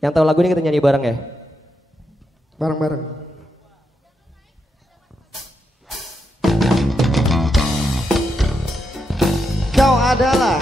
Yang tahu lagu ini kita nyanyi bareng ya? Bareng-bareng. Kau adalah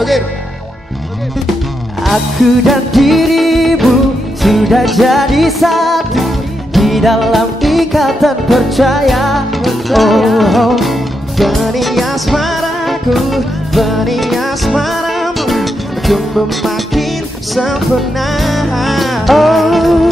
Oke. Aku dan dirimu sudah jadi satu di dalam ikatan percaya. Oh, benih asmaraku, benih asmaramu tumbuh makin sempurna. Oh,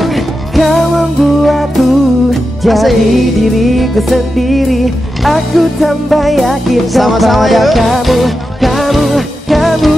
kau membuatku jadi Asik. diriku sendiri. Aku tambah yakin Sama-sama, kepada yuk. kamu, kamu, kamu.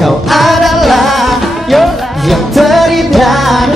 Kau adalah yang terindah,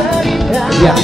yang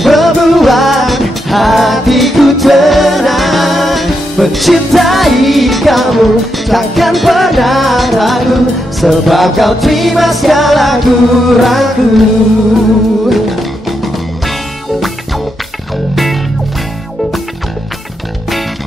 membuat hatiku tenang. Mencintai kamu takkan pernah ragu, sebab kau terima segala kurangku.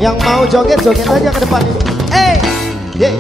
Yang mau joget joget aja ke depan. Eh, yeah.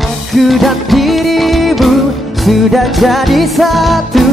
Aku dan dirimu sudah jadi satu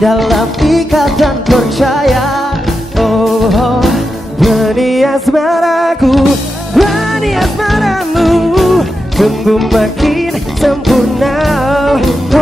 dalam ikatan percaya. Oh, oh benih asmaraku, benih asmaramu tumbuh makin sempurna. Oh,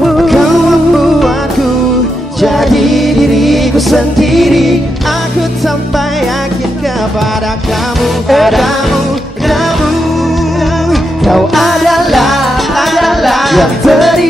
oh, Kau membuatku jadi diriku sendiri Aku sampai yakin kepada kamu Kamu, kamu Kau adalah, adalah yang terindah,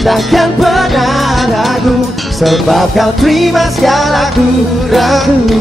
takkan pernah ragu. Sebab kau terima segala kurangku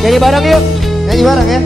Nyanyi bareng yuk. Nyanyi bareng ya.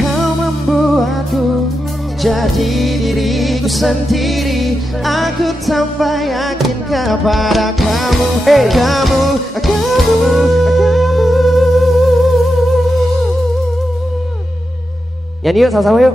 Kau membuatku jadi diriku sendiri. Aku tambah yakin kepada kamu. Hey. Kamu, kamu, Nyanyi yuk sama-sama yuk.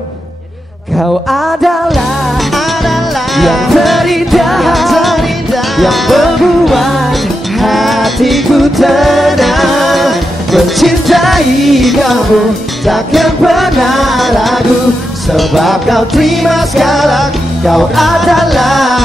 Kau adalah adalah yang terindah, yang terindah. yang membuat hatiku tenang. Mencintai kamu takkan pernah ragu. Sebab kau terima segala Kau adalah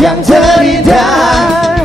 yang terindah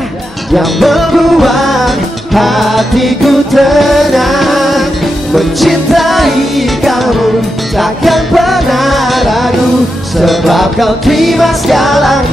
Yang membuat hatiku tenang Mencintai kamu takkan pernah ragu Sebab kau terima segala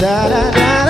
da da da da da.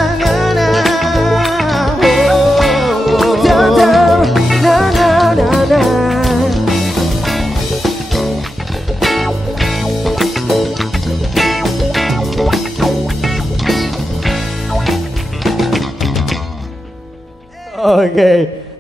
Oke.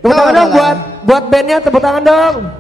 Tepuk Kau tangan dong buat buat bandnya tepuk tangan dong.